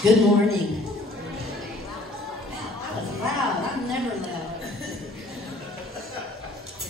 Good morning. I was loud. I'm never loud.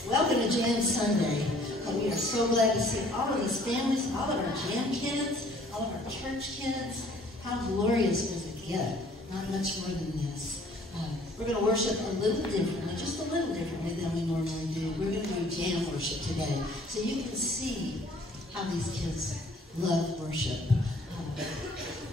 Welcome to Jam Sunday. We are so glad to see all of these families, all of our Jam kids, all of our church kids. How glorious does it get? Not much more than this. Um, we're going to worship a little differently, just a little differently than we normally do. We're going to do jam worship today. So you can see how these kids love worship.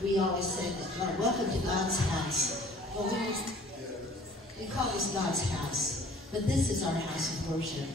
We always say that, welcome to God's house. Well, we, we call this God's house, but this is our house of worship.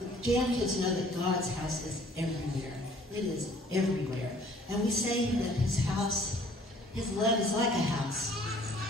The jam kids know that God's house is everywhere. It is everywhere. And we say that his house, his love is like a house.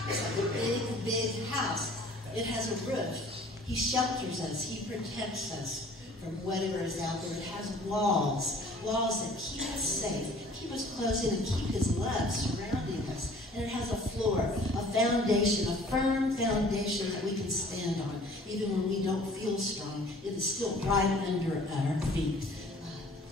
It's like a big, big house. It has a roof. He shelters us. He protects us from whatever is out there. It has walls, walls that keep us safe, keep us close in, and keep his love surrounding us. And it has a floor, a foundation, a firm foundation that we can stand on. Even when we don't feel strong, it is still right under our feet.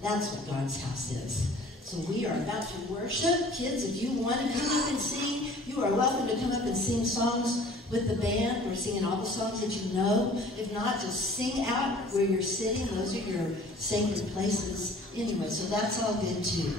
That's what God's house is. So we are about to worship. Kids, if you want to come up and sing, you are welcome to come up and sing songs with the band. We're singing all the songs that you know. If not, just sing out where you're sitting. Those are your sacred places anyway. So that's all good too.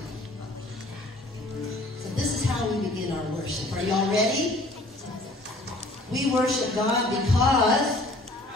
So this is how we begin our worship. Are y'all ready? We worship God because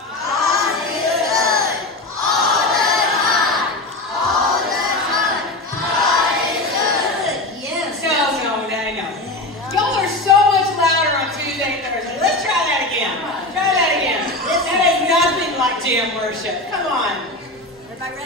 God is good all the time.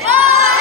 All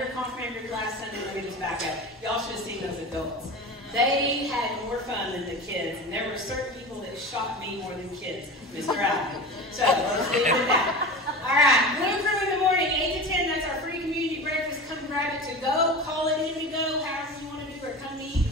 had our younger confirmation group last Sunday. Let me just back up. Y'all should have seen those adults. They had more fun than the kids, and there were certain people that shocked me more than kids, Mr. Alvin. So let's leave it that. All right, Blue Crew in the morning, 8 to 10. That's our free community breakfast. Come grab it to go, call it in to go, however you want to do it, come meet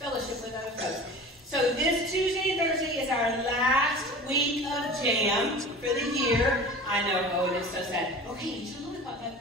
fellowship with other folks. So this Tuesday and Thursday is our last week of jam for the year. I know, oh, it is so sad. Okay, you should look up it.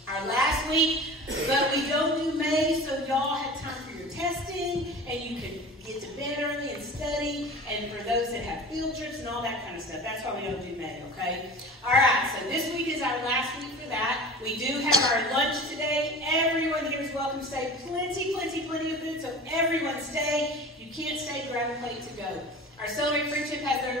Our last week, but we don't do May, so y'all have time for your testing, and you can get to bed early and study, and for those that have field trips and all that kind of stuff. That's why we don't do May, okay? All right, so this week is our last week for that. We do have our lunch today. Everyone here is welcome to stay. Plenty, plenty, plenty of food, so everyone stay. You can't stay, grab a plate to go. Our Celebrate Friendship has their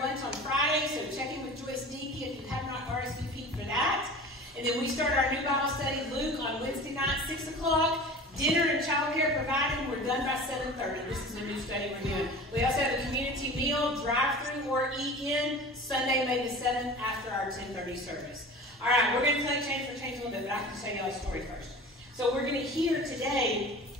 lunch on Friday, so check in with Joyce Deakey if you have not RSVP'd for that. And then we start our new Bible study, Luke, on Wednesday night, 6 o'clock. Dinner and childcare provided. We're done by 7.30. This is a new study we're doing. We also have a community meal, drive-through or eat-in, Sunday, May the 7th, after our 10.30 service. All right, we're going to play Change for Change a little bit, but I have to tell y'all a story first. So we're going to hear today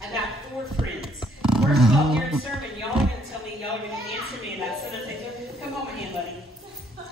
about four friends. First of all, during sermon, y'all are going to tell me, y'all are going to answer me about some of. Come on, my hand, buddy.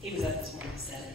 He was up this morning at 7.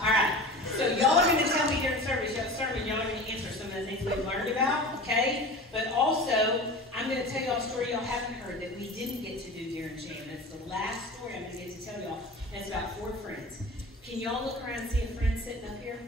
All right. So y'all are going to tell me during service, y'all sermon, y'all are going to answer some of the things we've learned about, okay? But also, I'm going to tell y'all a story y'all haven't heard that we didn't get to do during jam. It's the last story I'm going to get to tell y'all, and it's about four friends. Can y'all look around and see a friend sitting up here?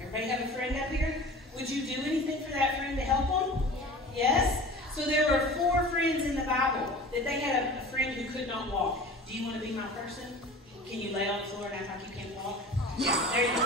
Everybody have a friend up here? Would you do anything for that friend to help them? Yes? So there were four friends in the Bible that they had a, a friend who could not walk. Do you want to be my person? Can you lay on the floor and act like you can't walk? Yeah, there you go.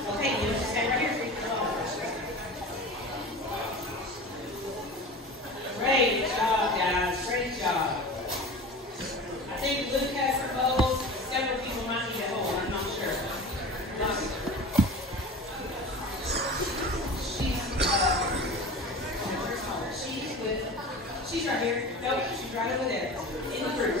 right here. No, she's right over there. In the group.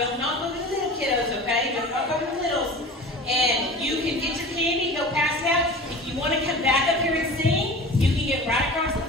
Don't not go to the little kiddos, okay? Don't not go to the littles. And you can get your candy, go pass out. If you want to come back up here and sing, you can get right across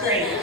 Great.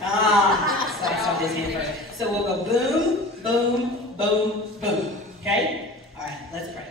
Ah, that's Disney. So we'll go boom, boom, boom, boom. Okay? All right, let's pray.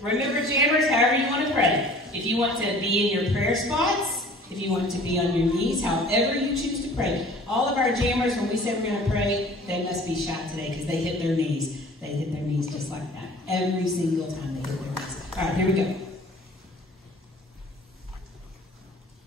Remember, jammers, however you want to pray. If you want to be in your prayer spots, if you want to be on your knees, however you choose to pray. All of our jammers, when we say we're going to pray, they must be shot today because they hit their knees. They hit their knees just like that. Every single time they hit their knees. All right, here we go.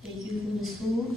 Thank you for the school.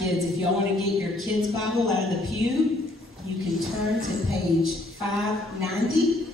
Kids, if y'all want to get your kids' Bible out of the pew, you can turn to page 590.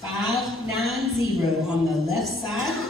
590 on the left side.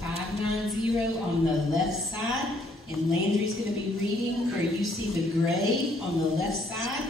Five nine zero on the left side, and Landry's going to be reading where you see the gray on the left side.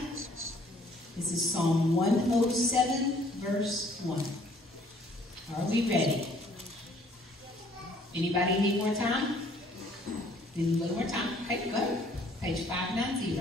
This is Psalm 107, verse 1. Are we ready? Anybody need more time? Need a little more time? Okay. Page 590.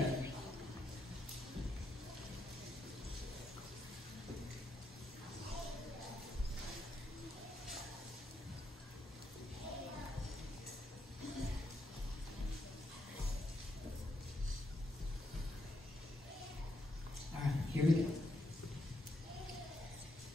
All right, here we go.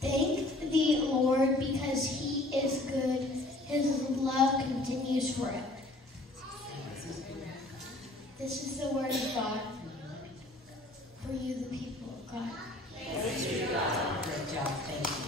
Thank the Lord because he is good. His love continues forever. This is the word of God for you, the people of God. Great job. Thank you.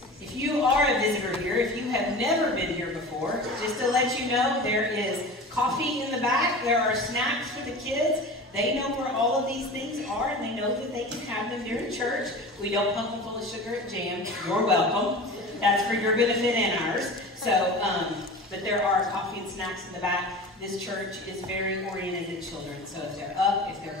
If you are a visitor here, if you have never been here before, just to let you know, there is coffee in the back. There are snacks for the kids. They know where all of these things are, and they know that they can have them during church. We don't pump them full of sugar at jam. You're welcome. That's for your benefit and ours. So, um, but there are coffee and snacks in the back. This church is very oriented to children. So if they're up, if they're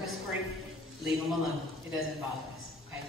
whispering, leave them alone. It doesn't bother us. Okay.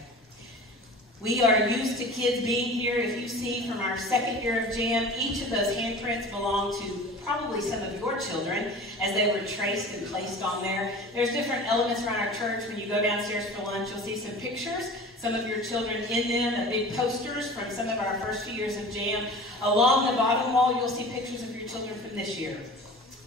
We are used to kids being here. If you see from our second year of jam, each of those handprints belong to probably some of your children as they were traced and placed on there. There's different elements around our church. When you go downstairs for lunch, you'll see some pictures, some of your children in them, big posters from some of our first few years of jam. Along the bottom wall, you'll see pictures of your children from this year.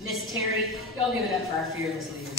Miss Terry, y'all give it up for our fearless leader.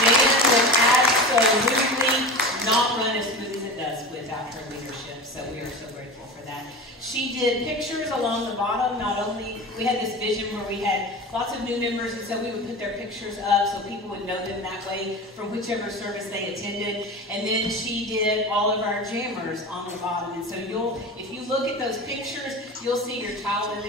Jam would absolutely not run as smooth as it does without her leadership. So we are so grateful for that. She did pictures along the bottom. Not only we had this vision where we had lots of new members, and so we would put their pictures up so people would know them that way from whichever service they attended. And then she did all of our jammers on the bottom. And so you'll, if you look at those pictures, you'll see your child in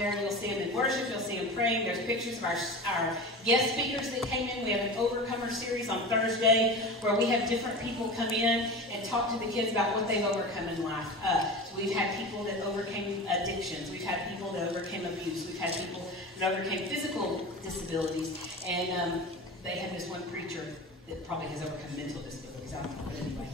there. You'll see them in worship. You'll see them praying. There's pictures of our our guest speakers that came in. We have an Overcomer series on Thursday where we have different people come in and talk to the kids about what they've overcome in life. Uh, we've had people that overcame addictions. We've had people that overcame abuse. We've had people that overcame physical disabilities. And um, they had this one preacher that probably has overcome mental disabilities. I don't know, but anyway.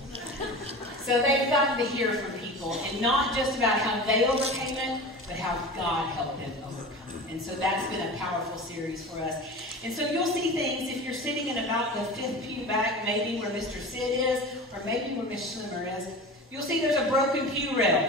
So they've gotten to hear from people, and not just about how they overcame it, but how God helped them overcome it. And so that's been a powerful series for us. And so you'll see things if you're sitting in about the fifth pew back, maybe where Mr. Sid is, or maybe where Miss Schlimmer is. You'll see there's a broken pew rail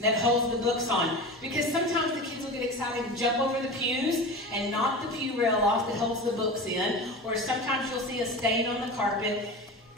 that holds the books on. Because sometimes the kids will get excited and jump over the pews and knock the pew rail off that holds the books in. Or sometimes you'll see a stain on the carpet.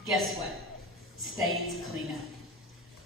Guess what? Stains clean up.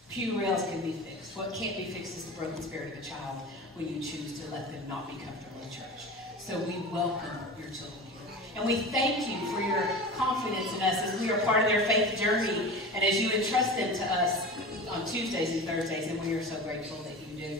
Pew rails can be fixed. What can't be fixed is the broken spirit of a child when you choose to let them not be comfortable in church. So we welcome your children. And we thank you for your confidence in us as we are part of their faith journey and as you entrust them to us on Tuesdays and Thursdays, and we are so grateful that you do.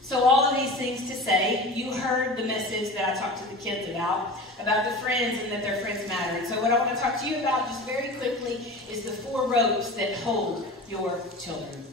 So all of these things to say, you heard the message that I talked to the kids about, about the friends and that their friends matter. And so what I want to talk to you about just very quickly is the four ropes that hold your children.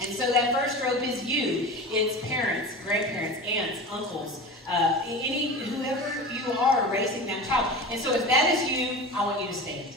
And so that first rope is you. It's parents, grandparents, aunts, uncles, uh, any whoever you are raising that child. And so if that is you, I want you to stand.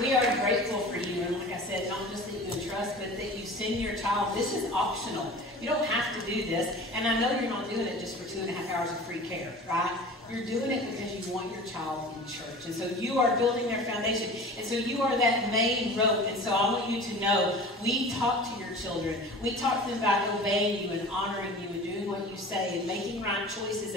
We are grateful for you, and like I said, not just that you entrust, but that you send your child. This is optional. You don't have to do this, and I know you're not doing it just for two and a half hours of free care, right? You're doing it because you want your child in church. And so you are building their foundation. And so you are that main rope. And so I want you to know we talk to your children. We talk to them about obeying you and honoring you and doing what you say and making right choices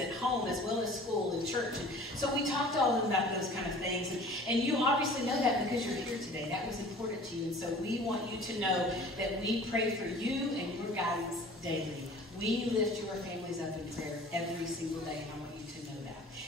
at home as well as school and church. And so we talk to all of them about those kind of things. And, and you obviously know that because you're here today. That was important to you. And so we want you to know that we pray for you and your guidance daily. We lift your families up in prayer every single day.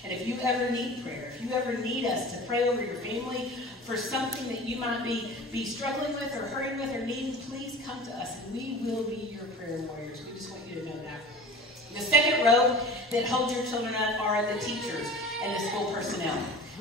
And. And if you ever need prayer, if you ever need us to pray over your family for something that you might be, be struggling with or hurting with or needing, please come to us and we will be your prayer warriors. We just want you to know that. The second row that holds your children up are the teachers and the school personnel.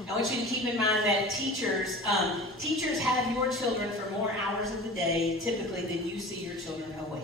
I want you to keep in mind that teachers, um, teachers have your children for more hours of the day typically than you see your children awake.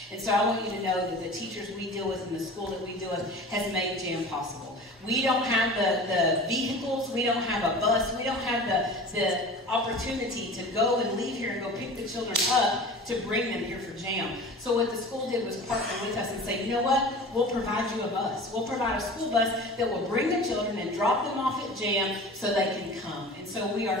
And so I want you to know that the teachers we deal with in the school that we deal with has made JAM possible. We don't have the, the vehicles, we don't have a bus, we don't have the, the opportunity to go and leave here and go pick the children up to bring them here for JAM. So what the school did was partner with us and say, you know what, we'll provide you a bus. We'll provide a school bus that will bring the children and drop them off at JAM so they can come. And so we are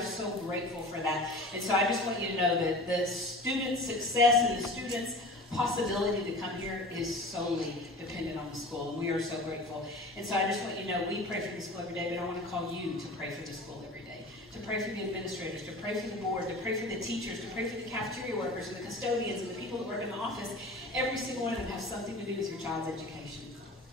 so grateful for that. And so I just want you to know that the students' success and the students' possibility to come here is solely dependent on the school, and we are so grateful. And so I just want you to know we pray for the school every day, but I want to call you to pray for the school every day, to pray for the administrators, to pray for the board, to pray for the teachers, to pray for the cafeteria workers and the custodians and the people that work in the office. Every single one of them has something to do with your child's education.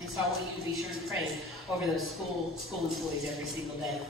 And so I want you to be sure and pray over those school school employees every single day.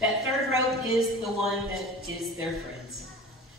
That third rope is the one that is their friends.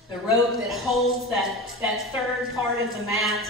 The rope that holds that, that third part of the mat,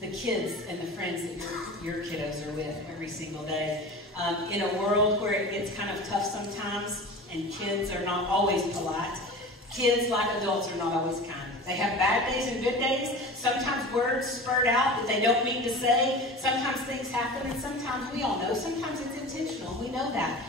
the kids and the friends that your, your kiddos are with every single day. Um, in a world where it gets kind of tough sometimes and kids are not always polite, kids, like adults, are not always kind. They have bad days and good days. Sometimes words spurt out that they don't mean to say. Sometimes things happen, and sometimes we all know. Sometimes it's intentional. We know that.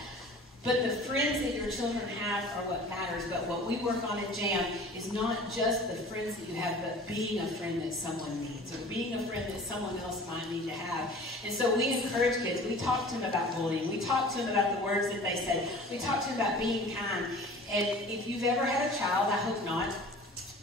But the friends that your children have are what matters. But what we work on at JAM is not just the friends that you have, but being a friend that someone needs or being a friend that someone else might need to have. And so we encourage kids. We talk to them about bullying. We talk to them about the words that they said. We talk to them about being kind. And if you've ever had a child, I hope not,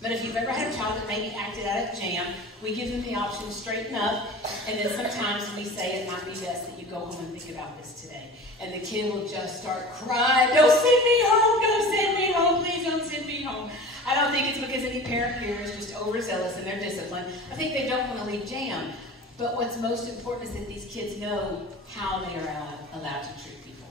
but if you've ever had a child that maybe acted out at JAM, we give them the option to straighten up. And then sometimes we say it might be best that you go home and think about this today and the kid will just start crying, Don't send me home, don't send me home, please don't send me home. I don't think it's because any parent here is just overzealous in their discipline. I think they don't want to leave jam. But what's most important is that these kids know how they are allowed to treat people.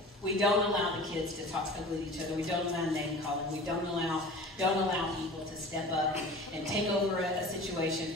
We don't allow the kids to talk ugly to each other. We don't allow name calling. We don't allow don't allow people to step up and, take over a, a situation.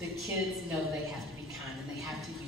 The kids know they have to be kind and they have to use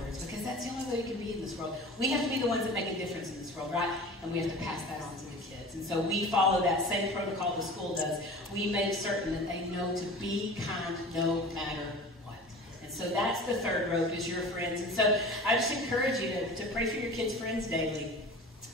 words because that's the only way we can be in this world. We have to be the ones that make a difference in this world, right? And we have to pass that on to the kids. And so we follow that same protocol the school does. We make certain that they know to be kind no matter what. And so that's the third rope is your friends. And so I just encourage you to, to pray for your kids' friends daily.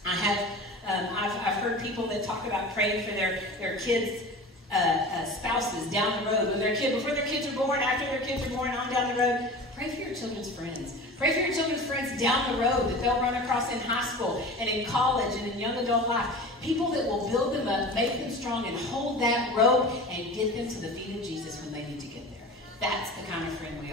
I have um, I've, I've heard people that talk about praying for their, their kids' uh, uh, spouses down the road, when their kid, before their kids are born, after their kids are born, on down the road. Pray for your children's friends. Pray for your children's friends down the road that they'll run across in high school and in college and in young adult life. People that will build them up, make them strong, and hold that rope and get them to the feet of Jesus when they need to get there. That's the kind of friend we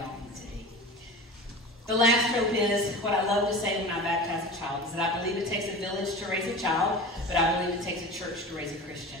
all need to be. The last rope is what I love to say when I baptize a child is that I believe it takes a village to raise a child, but I believe it takes a church to raise a Christian.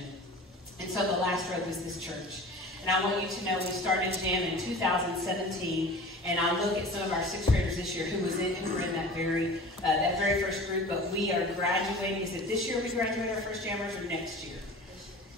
And so the last rope is this church. And I want you to know we started Jam in 2017, and I look at some of our sixth graders this year who was in who were in that very uh, that very first group. But we are graduating. Is it this year we graduate our first jammers or next year?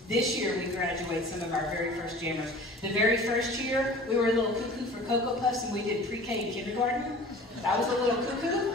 This year we graduate some of our very first jammers. The very first year we were a little cuckoo for Cocoa Puffs and we did pre-K and kindergarten. That was a little cuckoo.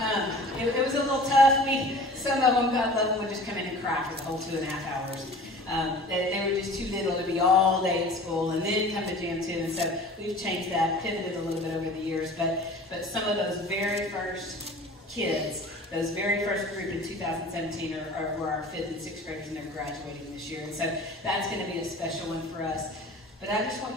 Um, it, it, was a little tough. We some of them, God love them, would just come in and cry for the whole two and a half hours. Um, they, they, were just too little to be all day at school and then come to jam too. And so we've changed that, pivoted a little bit over the years. But but some of those very first kids those very first group in 2017 are, are, were our fifth and sixth graders, and they're graduating this year. And so that's going to be a special one for us. But I just want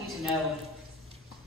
you to know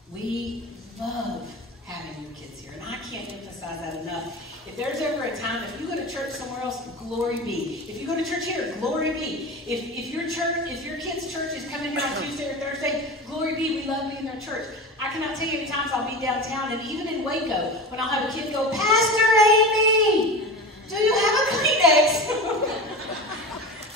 we love having your kids here. And I can't emphasize that enough. If there's ever a time, if you go to church somewhere else, glory be. If you go to church here, glory be. If, if your church, if your kid's church is coming here on Tuesday or Thursday, glory be. We love being in their church. I cannot tell you many times I'll be downtown and even in Waco when I'll have a kid go, Pastor Amy, do you have a Kleenex?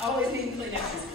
Always need Kleenexes.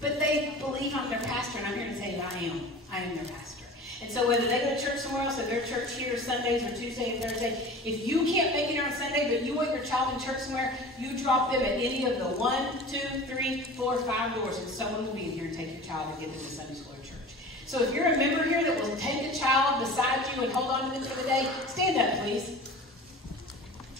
But they believe I'm their pastor, and I'm here to tell you I am. I am their pastor. And so whether they go to church somewhere else, or their church here Sundays or Tuesday and Thursday, if you can't make it on Sunday, but you want your child in church somewhere, you drop them at any of the one, two, three, four, five doors, and someone will be in here and take your child and get them to Sunday school or church. So if you're a member here that will take a child beside you and hold on to them for the day, stand up, please.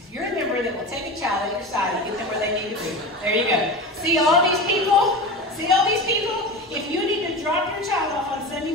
If you're a member that will take a child at your side and get them where they need to be, there you go. See all these people? See all these people? If you need to drop your child off on Sunday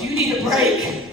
you need a break,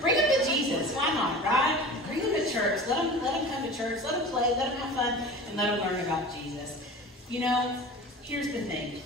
bring them to Jesus. Why not, right? Bring them to church. Let them, let them come to church. Let them play. Let them have fun. And let them learn about Jesus. You know, here's the thing.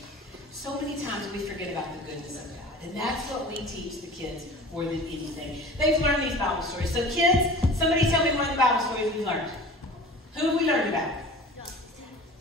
So many times we forget about the goodness of God. And that's what we teach the kids more than anything. They've learned these Bible stories. So kids, somebody tell me one of the Bible stories we've learned. Who have we learned about?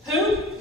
Who?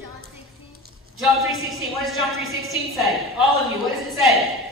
John 3.16. What does John 3.16 say? All of you, what does it say?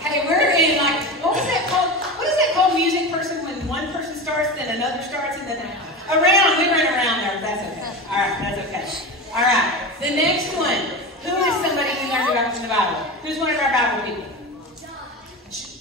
Hey, we're in like, what was that called? What is that called music person when one person starts, then another starts, and then around. We run around there. That's okay. All right, that's okay. All right. The next one. Who is somebody we learned about from the Bible? Who's one of our Bible people?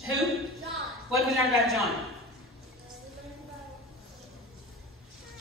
Who? John. What did we learn about John?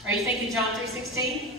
Are you thinking John 3.16?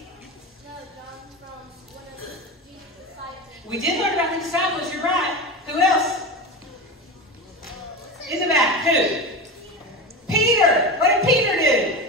No, John's from one of Jesus' disciples. We did learn about the disciples, you're right. Who else? In the back, who? Peter. What did Peter do?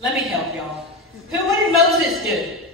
Let me help y'all. Who, what did Moses do?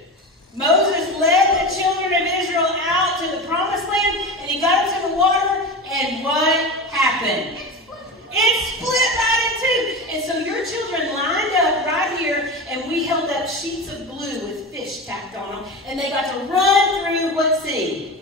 Moses led the children of Israel out to the promised land, and he got them to the water, and what happened? It split right in two. And so your children lined up right here, and we held up sheets of blue with fish tacked on them, and they got to run through what sea?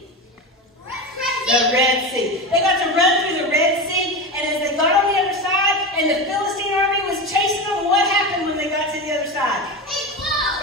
The Red Sea. They got to run through the Red Sea, and as they got on the other side, and the Philistine army was chasing them, what happened when they got to the other side?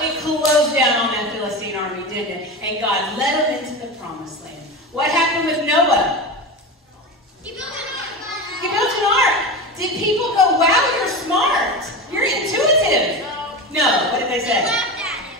It closed down on that Philistine army, didn't it? And God led them into the promised land. What happened with Noah? He built an ark. He built an ark. Did people go, wow, you're smart. You're intuitive. No. What did they say?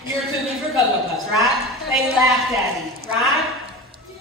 You're a cookie for Cocoa Puffs, right? They laughed at him, right?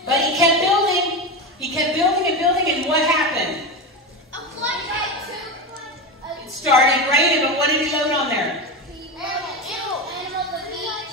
But he kept building. He kept building and building, and what happened? A flood It started raining, but what did he load on there?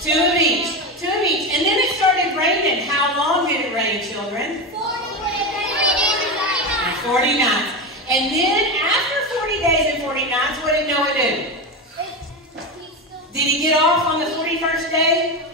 Two of each. Two of each. And then it started raining. How long did it rain, children? 40 nights. And then after 40 days and 40 nights, what did Noah do? Did he get off on the 41st day?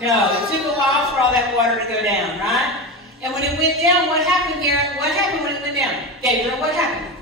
No, it took a while for all that water to go down, right? And when it went down, what happened, Garrett? What happened when it went down? Gabriel, what happened?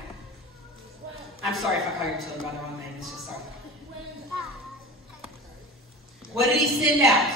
I'm sorry if I call your children by the wrong What did he send out?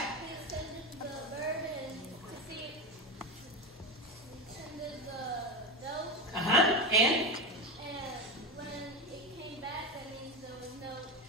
Uh huh. And?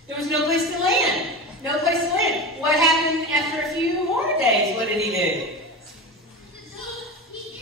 There was no place to land. No place to land. What happened after a few more days? What did he do?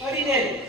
What did he do?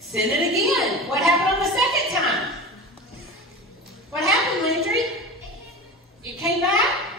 Send it again. What happened on the second time? What happened, Landry? It came back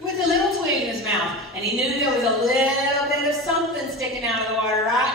with a little twig in his mouth. And he knew there was a little bit of something sticking out of the water, right?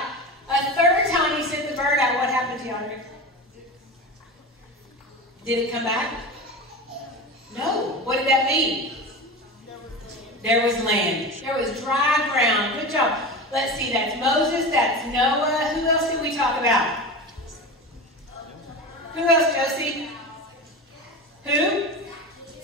A third time he sent the bird out. What happened to Yonder? Did it come back? No. What did that mean? There was land. There was dry ground. Good job. Let's see. That's Moses. That's Noah. Who else did we talk about? Who else, Josie? Who?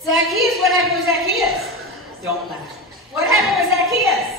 Zacchaeus. What happened with Zacchaeus? Don't laugh. What happened with Zacchaeus?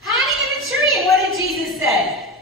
Hiding in the tree. And what did Jesus say?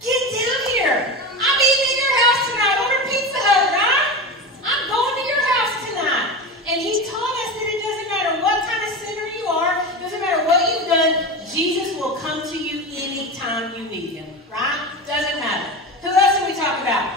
Get down here. I'm eating in your house tonight. Order Pizza Hut, right? I'm going to your house tonight. And he taught us that it doesn't matter what kind of sinner you are, doesn't matter what you've done, Jesus will come to you anytime you need him, right? Doesn't matter. Who else did we talk about?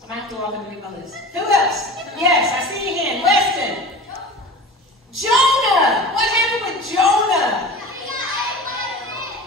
Going to have to walk and read my list. Who else? Yes, I see your hand. Weston. Jonah. What happened with Jonah?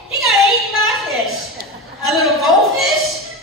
He got eaten by fish. A little goldfish?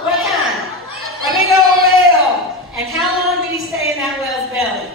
What kind? A big old whale. And how long did he stay in that whale's belly?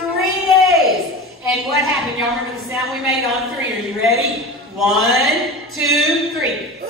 Three days. And what happened? Y'all remember the sound we made on three? Are you ready? One, two, three. Throw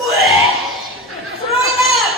up.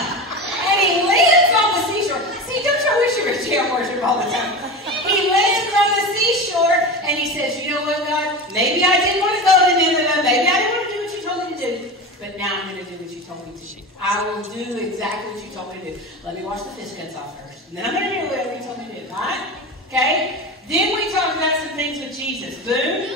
And he lands on the seashore. See, don't you wish you were chair worship all the time? He lands on the seashore and he says, You know what, God? Maybe I didn't want to go to Nineveh. Maybe I didn't want to do what you told me to do. But now I'm going to do what you told me to do. I will do exactly what you told me to do. Let me wash the fish guts off first. And then I'm going to do whatever you told me to do. All right? Okay? Then we talked about some things with Jesus. Boom.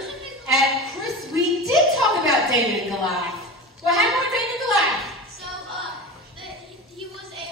At Chris, we did talk about David and Goliath. What happened with David and Goliath? So, uh, the, he, he was a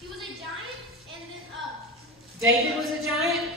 he was a giant, and then uh, David was a giant?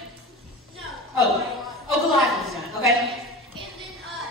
no. Oh. Oh, Goliath was a giant. Okay. And then uh,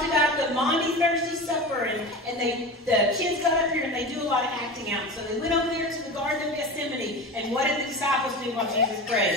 talked about the Maundy Thursday supper, and, and they the kids got up here and they do a lot of acting out. So they went over there to the Garden of Gethsemane, and what did the disciples do while Jesus prayed?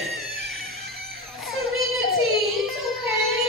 Serenity, it's okay.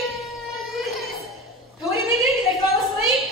What did they do? Did they fall asleep?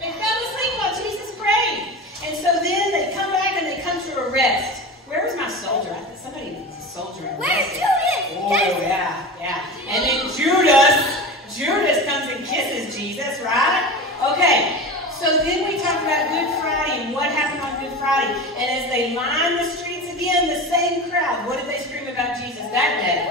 They fell asleep while Jesus prayed. And so then they come back and they come to a rest. Where was my soldier? I think somebody needs a soldier. Where's. Judas? Oh, yeah, yeah. And then Judas, Judas comes and kisses Jesus, right? Okay, so then we talk about Good Friday and what happened on Good Friday. And as they lined the streets again, the same crowd, what did they scream about Jesus that day?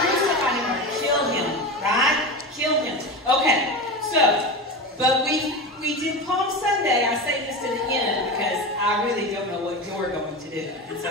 Crucify him kill him, right? Kill him. Okay, so, but we we did Palm Sunday. I say this to the end because I really don't know what you're going to do. And so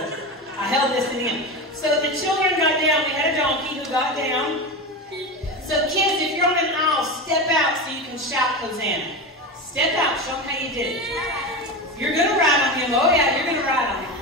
I held this to the end. So the children got down. We had a donkey who got down. So kids, if you're on an aisle, step out so you can shout Hosanna. Step out, show them how you did it. You're going to ride on him. Oh yeah, you're going to ride on him.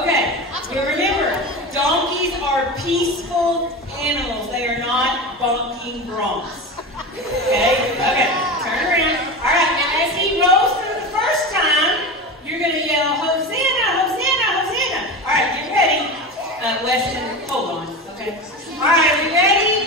Okay, but remember, donkeys are peaceful animals. They are not bonking broncs. Okay, okay, turn around. All right, now as he rolls through the first time, you're going to yell, Hosanna, Hosanna, Hosanna. All right, get ready. Uh, Weston, hold on, okay? All right, we ready?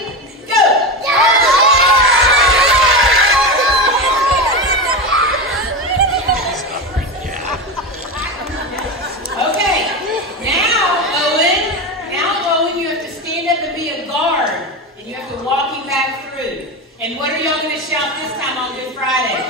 And be a guard, and you have to walk him back through. And what are y'all going to shout this time on Good Friday?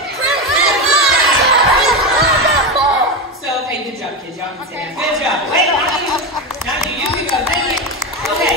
So, okay, good job, kids. Y'all can that. Good job. Wait, not you. Not you. You can go. Thank you. Okay,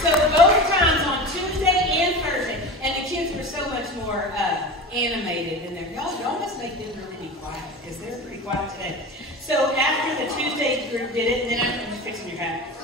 so both times on Tuesday and Thursday, and the kids were so much more uh, animated in there. Y'all, y'all must make them really quiet, because they're pretty quiet today. So after the Tuesday group did it, and then after, I'm just fixing your hat.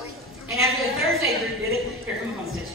And after the Thursday group did it, here, come on stage,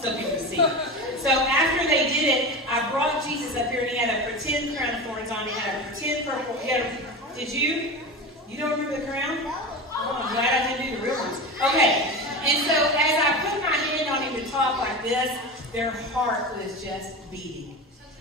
so people can see. So after they did it, I brought Jesus up here, and he had a pretend crown of thorns on. He had a pretend purple. He had a, did you? You don't remember the crown? Oh, I'm glad I didn't do the real ones. Okay. And so as I put my hand on him to talk like this, their heart was just beating.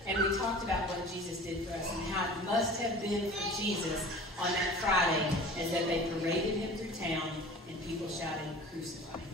And we talked about what Jesus did for us and how it must have been for Jesus on that Friday as that they paraded him through town and people shouted, crucify him,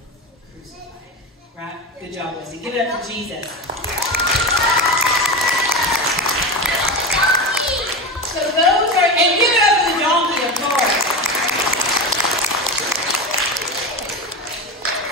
crucify him. Right? Good job, Wesley. Give it up for Jesus. So those are, and give it up for the donkey, of course.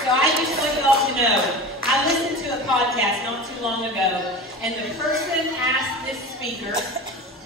So I just want you all to know, I listened to a podcast not too long ago, and the person asked this speaker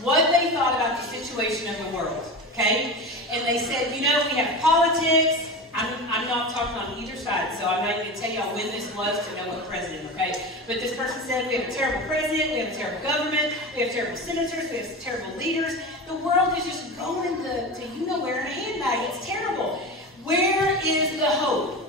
what they thought about the situation of the world. Okay? And they said, you know, we have politics. I'm, I'm not talking on either side, so I'm not even going to tell y'all when this was to know what president, okay? But this person said we have a terrible president, we have a terrible government, we have terrible senators, we have terrible leaders. The world is just going to, to you know where in a handbag. It's terrible. Where is the hope?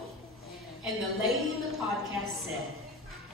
And the lady in the podcast said,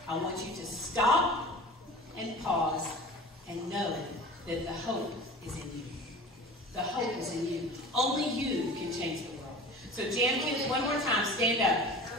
I want you to stop and pause and know that the hope is in you. The hope is in you. Only you can change the world. So, Kids, one more time, stand up.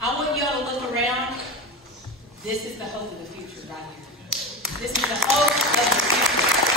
I want y'all to look around. This is the hope of the future right here. This is the hope of the future.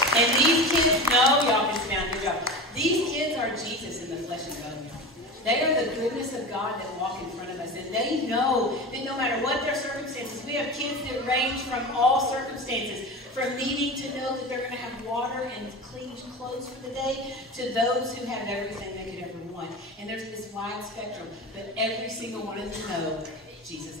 And these kids know, y'all can down, good job. These kids are Jesus in the flesh and blood. y'all. They are the goodness of God that walk in front of us. And they know that no matter what their circumstances, we have kids that range from all circumstances, from needing to know that they're going to have water and clean clothes for the day, to those who have everything they could ever want. And there's this wide spectrum. But every single one of them know Jesus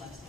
loves them.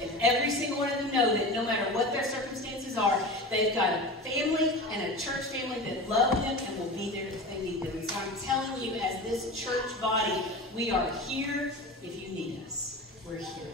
And every single one of them know that no matter what their circumstances are, they've got a family and a church family that love them and will be there if they need them. And so I'm telling you, as this church body, we are here if you need us. We're here.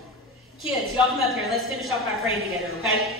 Kids, y'all come up here. Let's finish off our praying together, okay?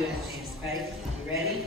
It like we do it, dance, okay? You ready?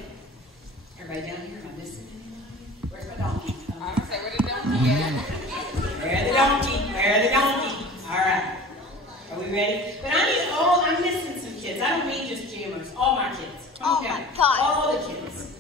Everybody down here, am I missing anybody? Where's my donkey? I'm gonna say, where the donkey at? Where the donkey? Where the donkey? All right. Are we ready? But I need all, I'm missing some kids. I don't mean just jammers. All my kids. Come Oh on my. God. All the kids.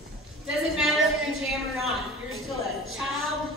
Doesn't matter if you're a jam or not. You're still a child,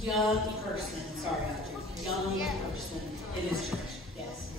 young person. Sorry, Doctor. Young person in this church. Yes.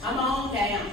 Come on down.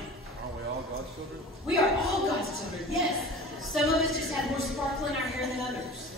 Aren't we all God's children? We are all God's children, yes. Some of us just have more sparkle in our hair than others.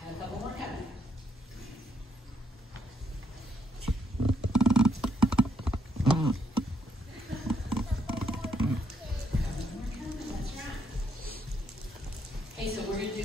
Have a couple more coming.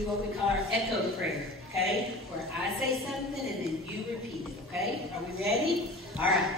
what we call our echo prayer, okay? Where I say something and then you repeat it, okay? Are we ready? All right.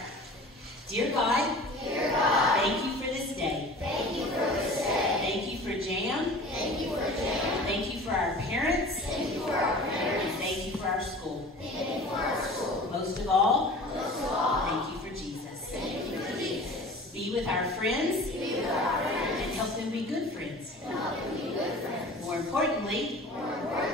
Dear God, Dear God, thank you for this day. Thank you for this day. Thank you for jam.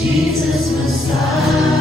Jesus Messiah.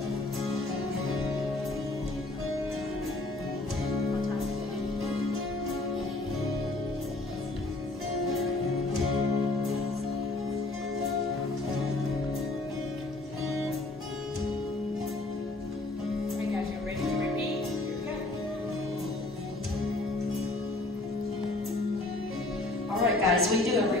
To what they're saying.